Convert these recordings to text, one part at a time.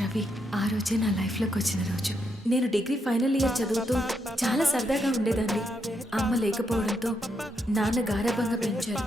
రవి ఆ రోజే నా లైఫ్లోకి వచ్చిన రోజు. నేను డిగ్రీ ఫైనల్ ఇయర్ చదువుతూ చాలా సరదాగా ఉండేదాన్ని. అమ్మ లేకపోవడంతో నాన్న గారాబంగా పెంచారు.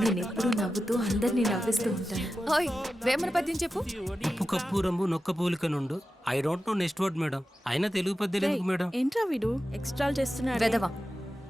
నేను ఎప్పుడూ నవ్వుతూ అందరినీ నవ్విస్తూ ఉంటాను. ఓయ్ వేమన పద్యం చెప్పు. ఉప్పు కప్పు రంబు నొక్క పూలిక నుండు I don't know next word madam. అయినా తెలుగు పద్యాలు ఎందుకు మేడం? ఏంట్రా వీడు? ఎక్స్ట్రాల్ చేస్తున్నాడు. వెదవా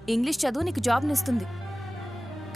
ఇంగ్లీష్ చదువు నీకు జాబ్నిస్తుంది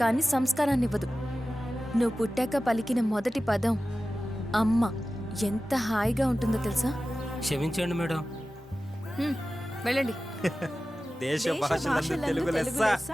కానీ సంస్కారాన్ని ఇవ్వదు నువ్వు పుట్టాక పలికిన మొదటి పదం అమ్మ. ఎంత హాయిగా ఉంటుందో తెలుసా? క్షమించండి మేడం. హ్మ్, వెళ్ళండి. దేశ భాషలందు తెలుగు లెస్స.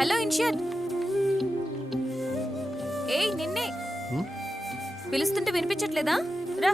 హలో ఇన్షియట్ ఏయ్ నిన్నే. పిలుస్తుంటే వినిపించట్లేదా? రా.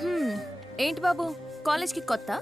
హ్మ్, ఏంటి బాబు? కాలేజ్కి కొత్త?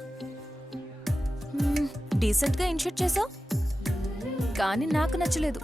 హ్మ్, డీసెంట్గా ఇన్షర్ట్ చేసావు? కానీ నాకు నచ్చలేదు.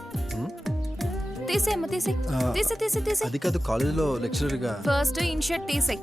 తీసేయమ్మ తీసే తీసే తీసే తీసే అది కాదు కాలేజీలో లెక్చరర్గా. ఫస్ట్ ఇన్షర్ట్ తీసేయ్.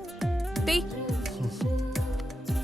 తీ.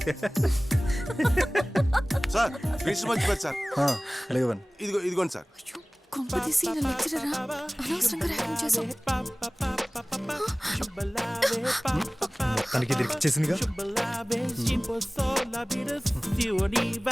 సార్ ఫీజు మర్చిపోయారు సార్. లేవన్ ఇదిగో ఇదిగోండి సార్. కొంప తీసి ఈయన లెక్చరరా? అనవసరంగా ర్యాగింగ్ చేసావు తనకి తిరిగిచ్చేసిందిగా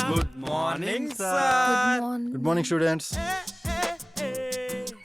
good morning sir good morning students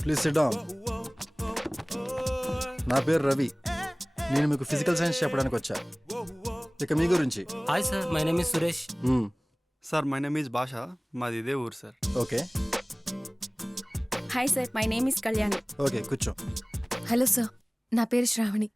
please sit down నా పేరు రవి. నేను మీకు ఫిజికల్ సైన్స్ చెప్పడానికి వచ్చా. ఇక మీ గురించి. Hi sir my name is Suresh sir my name is Basha మాది ఇదే ఊరు sir okay hi sir my name is Kalyani okay కూర్చో. హలో సార్ నా పేరు శ్రావణి.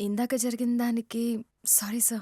ఇందాక జరిగిన దానికి sorry sir.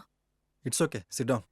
It's okay. Sit down.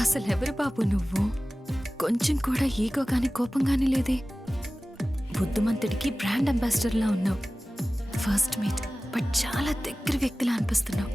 అసలు ఎవరు బాబు నువ్వు? కొంచెం కూడా ఈగో కానీ కోపం కానీ లేదే. బుద్ధిమంతుడికి బ్రాండ్ అంబాసిడర్లా ఉన్నావు. ఫస్ట్ మీట్ బట్ చాలా దగ్గర వ్యక్తిలా అనిపిస్తున్నావు.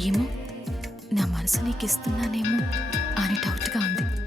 ఏమో నా మనసు నీకు ఇస్తున్నానేమో అని డౌట్గా ఉంది.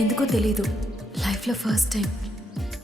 ఎందుకో తెలీదు. లైఫ్లో ఫస్ట్ టైం.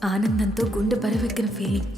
ఆనందంతో గుండె బరవెక్కిన ఫీలింగ్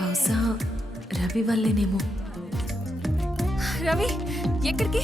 బహుశా రవి వల్లేనేమో. రవి ఎక్కడికి?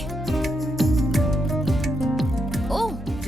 ఓ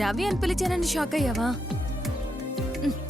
రవి అని పిలిచానని షాక్ అయ్యావా?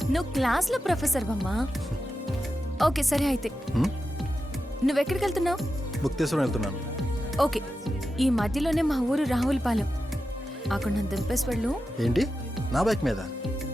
నువ్వు క్లాస్లో ప్రొఫెసర్ అమ్మా ఓకే సరే అయితే? నువ్వెక్కడికి వెళ్తున్నావు? ముక్తేశ్వరం వెళ్తున్నాను. ఓకే ఈ మధ్యలోనే మా ఊరు రాహుల్పాలెం అక్కడ నన్ను దింపేసి వెళ్ళు. ఏంటి? నా బైక్ మీద?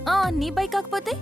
ఆ, నీ బైక్ కాకపోతే?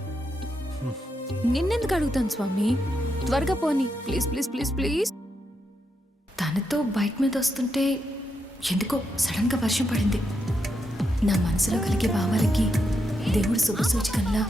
నిన్నెందుకు అడుగుతాను స్వామి? త్వరగా పోనీ. Please please please please. తనతో బైక్ మీద వస్తుంటే ఎందుకో సడన్గా వర్షం పడింది. నా మనసులో కలిగే భావాలకి దేవుడు శుభసూచకంలా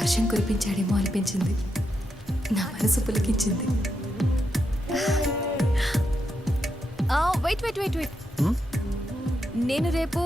వర్షం కురిపించాడేమో అనిపించింది. నా మనసు పులికించింది. Wait wait wait wait? నేను రేపు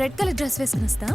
రెడ్ కలర్ డ్రెస్ వేసుకుని వస్తా.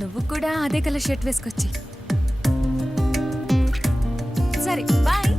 నువ్వు కూడా అదే కలర్ షర్ట్ వేసుకొచ్చి. సరే బాయ్.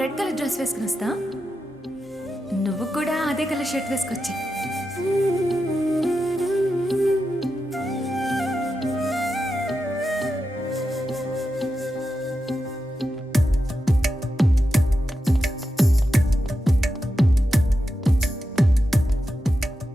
రెడ్ కలర్ డ్రెస్ వేసుకుని వస్తా. నువ్వు కూడా అదే కలర్ షర్ట్ వేసుకొచ్చి.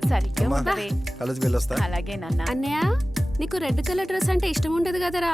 సరిగ్గా అమ్మా ఉండవే. కాలేజీకి వెళ్ళొస్తా. అలాగే నాన్న. అన్నయ్య నీకు రెడ్ కలర్ డ్రెస్ అంటే ఇష్టం ఉండదు కదరా?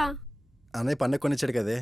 అన్నయ్య పండగ కొనిచ్చాడు కదే.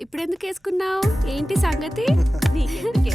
ఇప్పుడు ఎందుకు వేసుకున్నావు? ఏంటి సంగతి? నీకెందుకే?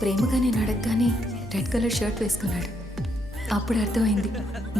ప్రేమగా నేను అడగగానే రెడ్ కలర్ షర్ట్ వేసుకున్నాడు. అప్పుడు అర్థమైంది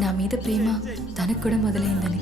నా మీద ప్రేమ తనకు కూడా మొదలైందని.